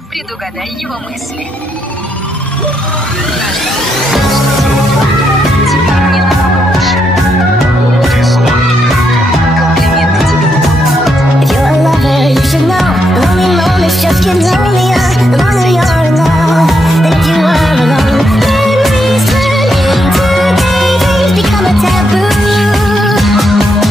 предугадай его мысли.